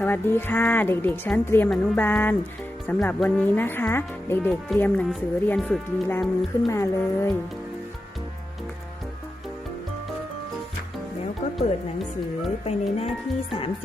สวัสดีค่ะ เด็กๆ ชั้นเตรียมอนุบาลสำหรับวันนี้นะคะ เด็กๆ เตรียมหนังสือเรียนฝึกลีลามือขึ้นมาเลย แล้วก็เปิดหนังสือไปในหน้าที่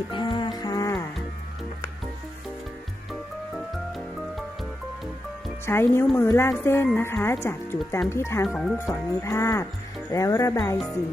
35 ค่ะ ใช้นิ้วมือลากเส้นนะคะ จากจุดตามที่ทางของลูกศรในภาพ แล้วระบายสี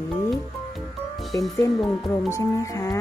เป็นเส้นวงกลมใช่ไหมคะ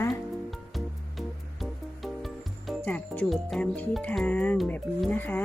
จากจุดตามที่ทางแบบนี้นะคะ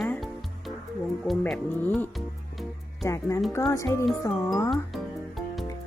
วงกลมแบบนี้ จากนั้นก็ใช้ดินสอ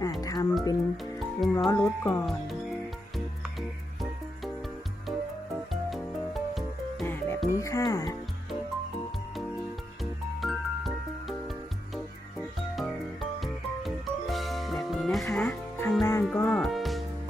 อทำเป็นวงล้อรถก่อนอแบบนี้ค่ะแบบนี้นะคะ ข้างล่างก็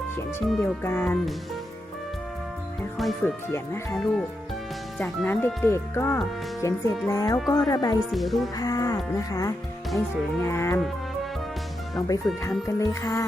เขียนเช่นเดียวกัน ค่อยๆฝึกเขียนนะคะลูก จากนั้นเด็กๆก็เขียนเสร็จแล้วก็ระบายสีรูปภาพนะคะ ให้สวยงาม ลองไปฝึกทำกันเลยค่ะ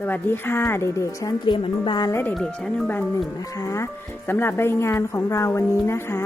สวัสดีค่ะ เด็กๆชั้นเตรียมอนุบาลและเด็กๆชั้นอนุบาลหนึ่งนะคะสำหรับใบงานของเราวันนี้นะคะ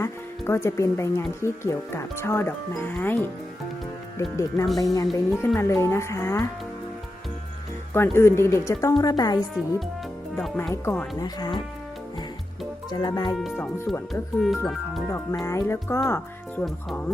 ก็จะเป็นใบงานที่เกี่ยวกับช่อดอกไม้ เด็กๆนำใบงานใบนี้ขึ้นมาเลยนะคะ ก่อนอื่นเด็กๆจะต้องระบายสีดอกไม้ก่อนนะคะจะระบายอยู่สองส่วนก็คือส่วนของดอกไม้แล้วก็ส่วนของ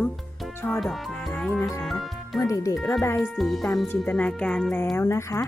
ช่อดอกไม้นะคะ เมื่อเด็กๆระบายสีตามจินตนาการแล้วนะคะ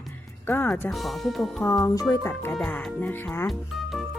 ก็จะขอผู้ปกครองช่วยตัดกระดาษนะคะ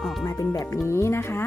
ออกมาเป็นแบบนี้นะคะ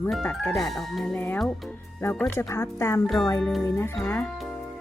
เมื่อตัดกระดาษออกมาแล้ว เราก็จะพับตามรอยเลยนะคะ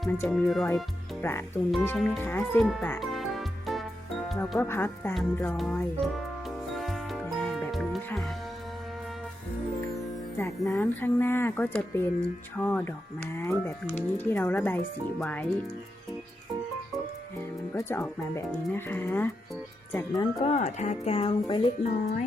มันจะมีรอยประตรงนี้ใช่ไหมคะ เส้นประ เราก็พับตามรอยแบบนี้ค่ะ จากนั้นข้างหน้าก็จะเป็นช่อดอกไม้แบบนี้ที่เราระบายสีไว้ มันก็จะออกมาแบบนี้นะคะ จากนั้นก็ทากาวลงไปเล็กน้อย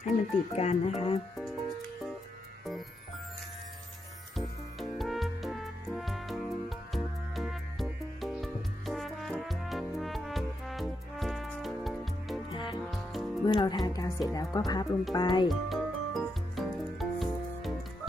ให้มันติดกันนะคะ เมื่อเราทากาวเสร็จแล้วก็พับลงไป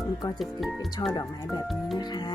มันก็จะติดเป็นช่อดอกไม้แบบนี้นะคะ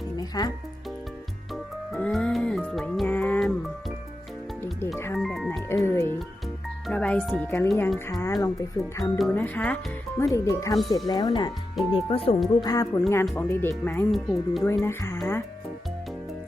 เห็นไหมคะอ่าสวยงาม เด็กๆทำแบบไหนเอ่ยระบายสีกันหรือยังคะ ลองไปฝึกทำดูนะคะ เมื่อเด็กๆทำเสร็จแล้วน่ะ เด็กๆก็ส่งรูปภาพผลงานของเด็กๆมาให้คุณครูดูด้วยนะคะ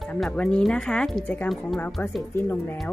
สำหรับวันนี้นะคะ กิจกรรมของเราก็เสร็จสิ้นลงแล้ว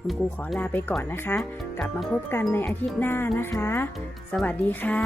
คุณครูขอลาไปก่อนนะคะ กลับมาพบกันในอาทิตย์หน้านะคะ สวัสดีค่ะ